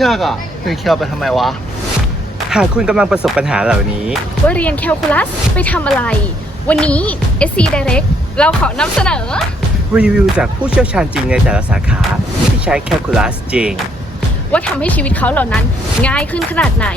ยากอะเรียนแคลไปทำไมวะ หากคุณกำลังประสบปัญหาเหล่านี้ ว่าเรียนแคลคูลัสไปทำอะไร วันนี้ SC Direct เราขอนำเสนอ รีวิวจากผู้เชี่ยวชาญจริงในแต่ละสาขาที่ใช้แคลคูลัสจริง ว่าทำให้ชีวิตเขาเหล่านั้นง่ายขึ้นขนาดไหน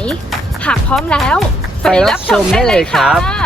หากพร้อมแล้วไปรับชมได้เลยครับะ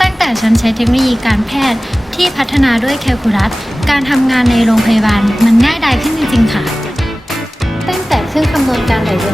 ตั้งแต่ฉันใช้เทคโนโลยีการแพทย์ที่พัฒนาด้วยแคลคูลัส การทำงานในโรงพยาบาลมันง่าย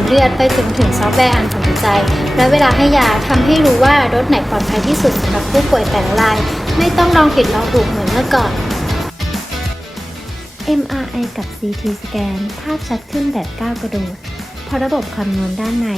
เวียนเลือดไปจนถึงซอฟต์แวร์อ่านผลวิจัยและเวลาให้ยาทำให้รู้ว่าโดสไหนปลอดภัยที่สุดสำหรับผู้ป่วยแต่ละราย ไม่ต้องลองผิดลองถูกเหมือนเมื่อก่อน MRI กับ CT สแกนภาพชัดขึ้นแบบก้าวกระโดดเพราะระบบคำนวณด้านใน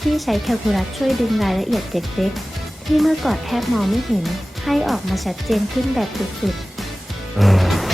ที่ใช้แคลคูลัสช่วยดึงรายละเอียดเด็กๆที่เมื่อก่อนแทบมองไม่เห็น ให้ออกมาชัดเจนขึ้นแบบสุดๆพู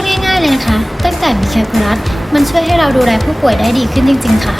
ดง่ายๆเลยนะคะ ตั้งแต่มีแคลคูลัส มันช่วยให้เราดูแลผู้ป่วยได้ดีขึ้นจริง ๆ ค่ะ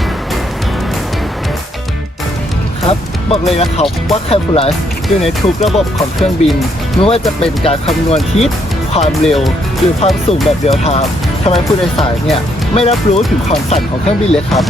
ครับ บอกเลยนะครับว่าแคลคูลัสอยู่ในทุกระบบของเครื่องบิน ไม่ว่าจะเป็นการคำนวณทิศความเร็ว หรือความสูงแบบเรียลไทม์ทำไมผู้โดยสารเนี่ยไม่รับรู้ถึงความสั่นของเครื่องบินเลยครับ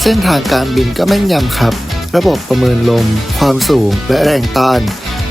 เส้นทางการบินก็แม่นยำครับ ระบบประเมินลม ความสูง และแรงต้าน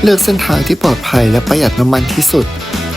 เลือกเส้นทางที่ปลอดภัยและประหยัดน้ำมันที่สุด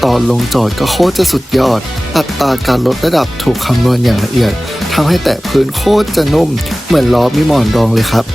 ตอนลงจอดก็โคตรจะสุดยอด อัตราการลดระดับถูกคำนวณอย่างละเอียดทำให้แตะพื้นโคตรจะนุ่ม เหมือนล้อมีหมอนรองเลยครับ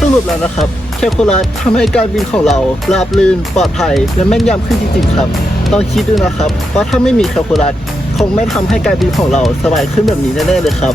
สรุปแล้วนะครับแคลคูลัสทำให้การบินของเราราบรื่นปลอดภัย และแม่นยำขึ้นจริงๆครับลองคิดดูนะครับว่าถ้าไม่มีแคลคูลัสคงไม่ทำให้การบินของเราสบายขึ้นแบบนี้แน่ๆเลยครับ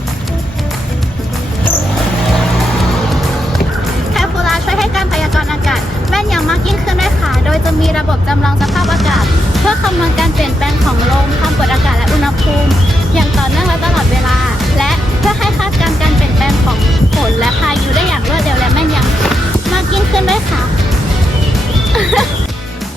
มีระบบจำลองสภาพอากาศ เพื่อคำนวณการเปลี่ยนแปลงของลมความกดอากาศและอุณหภูมิ อย่างต่อเนื่องและตลอดเวลา และเพื่อให้คาดการณ์การเปลี่ยนแปลงของฝนและพายุได้อย่างรวดเร็วและแม่นยำมากยิ่งขึ้นด้วยค่ะ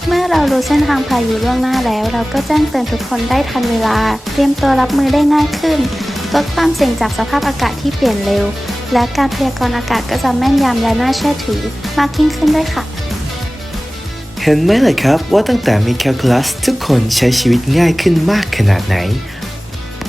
เมื่อเรารู้เส้นทางพายุล่วงหน้าแล้ว เราก็แจ้งเตือนทุกคนได้ทันเวลา เตรียมตัวรับมือได้ง่ายขึ้นลดความเสี่ยงจากสภาพอากาศที่เปลี่ยนเร็ว และการพยากรณ์อากาศก็จะแม่นยำและน่าเชื่อถือมากยิ่งขึ้นด้วยค่ะ ห็นไหมล่ะครับว่าตั้งแต่มีแคลคูลัสทุกคนใช้ชีวิตง่ายขึ้นมากขนาดไหน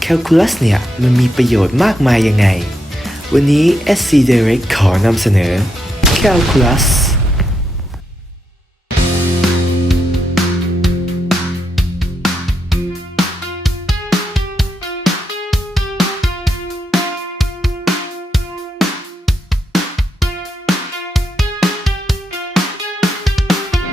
แคลคูลัสเนี่ยมันมีประโยชน์มากมายยังไง วันนี้ SC Direct ขอนำเสนอ Calculus